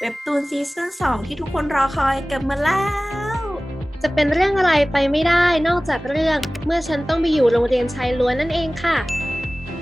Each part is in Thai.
เว็บตูนซีซั่น2 ที่ทุกคนรอคอยกลับมาแล้ว จะเป็นเรื่องอะไรไปไม่ได้นอกจากเรื่องเมื่อฉันต้องไปอยู่โรงเรียนชายล้วนนั่นเองค่ะ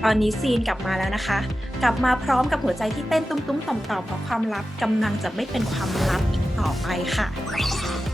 ตอนนี้ซีนกลับมาแล้วนะคะ กลับมาพร้อมกับหัวใจที่เต้นตุ้มๆต่อมๆเพราะความลับกำลังจะไม่เป็นความลับอีกต่อไปค่ะ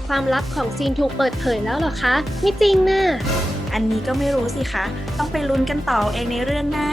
ความลับของซีนถูกเปิดเผยแล้วเหรอคะ ไม่จริงนะ่ะอันนี้ก็ไม่รู้สิคะ ต้องไปลุ้นกันต่อเองในเรื่องหน้า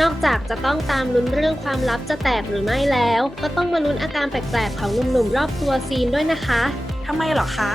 นอกจากจะต้องตามลุ้นเรื่องความลับจะแตกหรือไม่แล้ว ก็ต้องมาลุ้นอาการแปลกๆของหนุ่มๆรอบตัวซีนด้วยนะคะ ทำไมเหรอคะ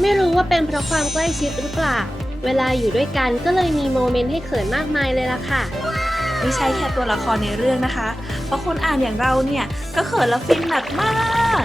ไม่รู้ว่าเป็นเพราะความใกล้ชิดหรือเปล่า เวลาอยู่ด้วยกันก็เลยมีโมเมนต์ให้เขินมากมายเลยล่ะค่ะ ไม่ใช่แค่ตัวละครในเรื่องนะคะ เพราะคนอ่านอย่างเราเนี่ยก็เขินและฟินหนักมาก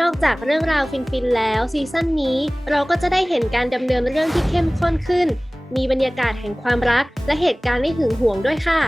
นอกจากเรื่องราวฟินๆแล้วซีซั่นนี้เราก็จะได้เห็นการดำเนินเรื่องที่เข้มข้นขึ้น มีบรรยากาศแห่งความรัก และเหตุการณ์ที่หึงหวงด้วยค่ะ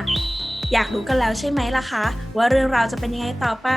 อยากรู้กันแล้วใช่ไหมล่ะคะ ว่าเรื่องราวจะเป็นยังไงต่อไป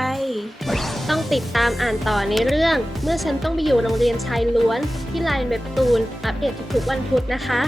ต้องติดตามอ่านต่อในเรื่อง เมื่อฉันต้องไปอยู่โรงเรียนชายล้วน ที่ไลน์เว็บตูน อัปเดตทุกๆวันพุธนะคะ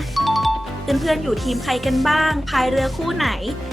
เพื่อนๆอยู่ทีมใครกันบ้างพายเรือคู่ไหน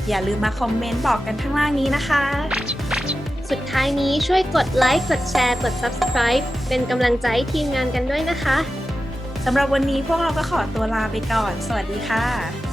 อย่าลืมมาคอมเมนต์บอกกันข้างล่างนี้นะคะ สุดท้ายนี้ช่วยกดไลค์กดแชร์กด subscribe เป็นกำลังใจให้ทีมงานกันด้วยนะคะ สำหรับวันนี้พวกเราก็ขอตัวลาไปก่อน สวัสดีค่ะ